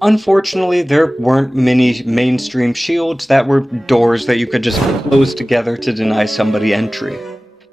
Unfortunately, there weren't many mainstream shields that were doors that you could just close together to deny somebody entry.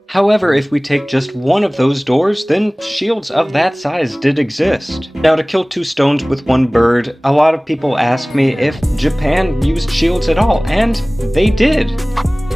However, if we take just one of those doors, then shields of that size did exist. Now to kill two stones with one bird, a lot of people ask me if Japan used shields at all, and they did.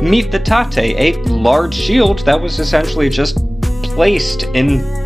Meet the Tate, a large shield that was essentially just placed in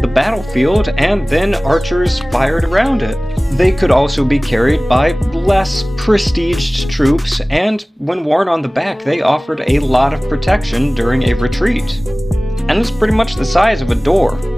the battlefield and then archers fired around it. They could also be carried by less prestiged troops, and when worn on the back, they offered a lot of protection during a retreat. And it's pretty much the size of a door.